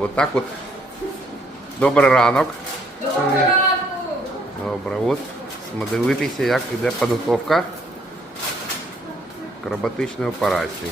от так от. Добрий ранок. Доброго ранку! Добре, от. Дивитися, як іде підготовка к роботичній операції.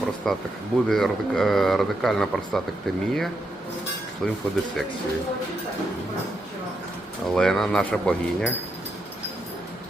Простатик. Буде е, радикальна простатектомія з лимфодисекцією. Олена, наша богиня.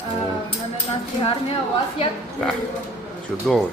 А, в мене настрій гарний, а у вас як? Так, чудовий.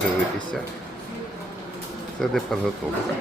Дивитися. Це де підготовка.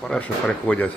По-перше, приходять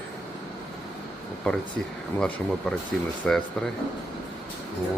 операці... младшими операційні сестри.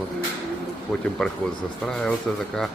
От. Потім приходить сестра, і оце така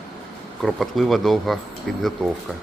кропотлива довга підготовка.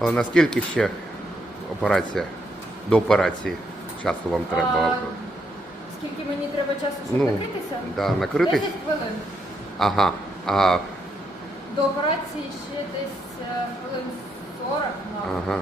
Але наскільки ще операція до операції часу вам треба? А, скільки мені треба часу, щоб Ну, накритися? да, накритись. 10 хвилин. Ага. А, До операції ще десь е, хвилин 40, мабуть. ага.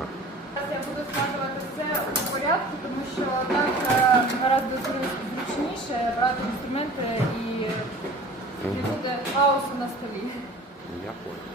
Зараз я буду складувати все у порядку, тому що так е, гораздо зру- зручніше брати інструменти і не буде хаосу на столі. Я понял.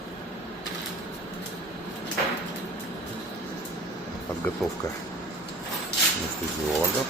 Подготовка анестезиологов.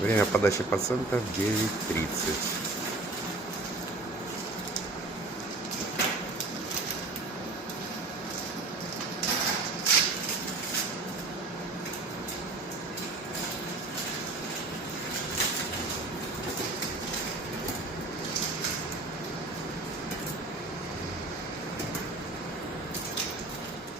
Время подачи пациента 9.30.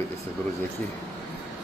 Дивитися, друзі, які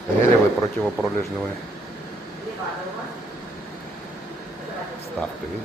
гелеві противопролежневі ставки, видите?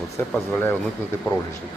Ну, Це дозволяє уникнути пролежнів.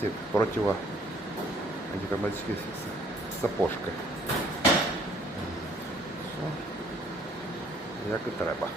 Ці противо антитравматичні сапожки. Все. Як і треба.